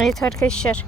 Evet arkadaşlar.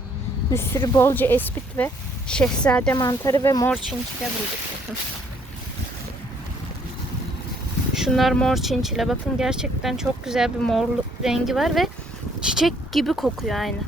Bir sürü bolca espit ve şehzade mantarı ve mor çinçile bulduk. Şunlar mor çinçile. Bakın gerçekten çok güzel bir mor rengi var ve çiçek gibi kokuyor aynı.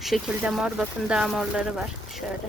Bu şekilde mor. Bakın daha morları var. Şöyle.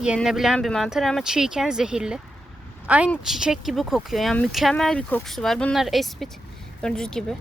Yenilebilen bir mantar ama çiğken zehirli. Aynı çiçek gibi kokuyor. Yani mükemmel bir kokusu var. Bunlar espit. Gördüğünüz gibi.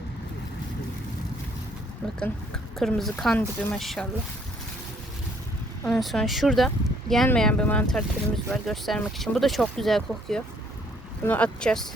Bakın kırmızı kan gibi maşallah. Ondan sonra şurada yenmeyen bir mantar türümüz var göstermek için. Bu da çok güzel kokuyor. Bunu atacağız.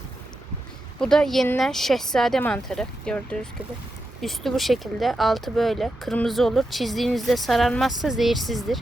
Bu da yenilen şehzade mantarı gördüğünüz gibi. Üstü bu şekilde, altı böyle. Kırmızı olur. Çizdiğinizde sararmazsa zehirsizdir.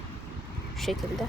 Bu şekilde.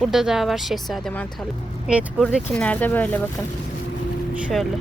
Burada daha var şehzade mantarlı. Evet buradakiler de böyle bakın. Şöyle.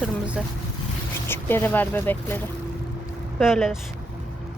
Kırmızı. Küçükleri var bebekleri. Böyledir.